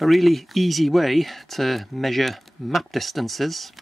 A really easy way to measure map distances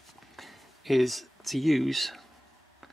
is to use a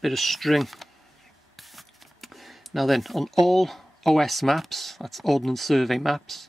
bit of string. Now then, on all OS maps, that's Ordnance Survey maps,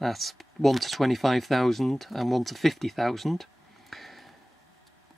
that's 1 to 25,000 and 1 to 50,000,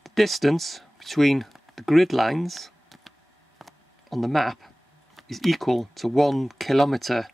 the distance between the grid lines on the map is equal to one kilometre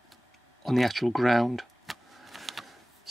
on the actual ground.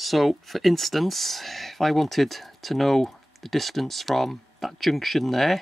So for instance, if I wanted to know the distance from that junction there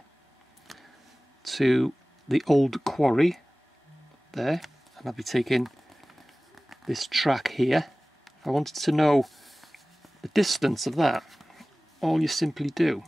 to the old quarry there, and I'll be taking this track here, if I wanted to know the distance of that, all you simply do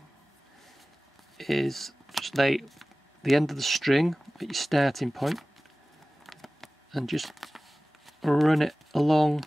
is just lay the end of the string at your starting point and just run it along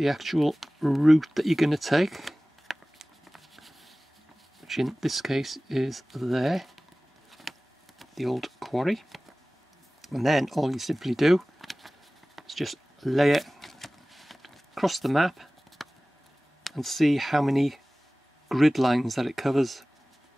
the actual route that you're going to take which in this case is there the old quarry. And then all you simply do is just lay it across the map and see how many grid lines that it covers.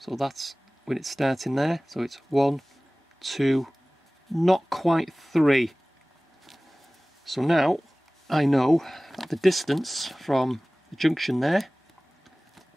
So that's when it's starting there. So it's one two not quite three. So now I know that the distance from the junction there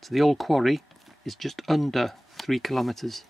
to the old quarry is just under three kilometres.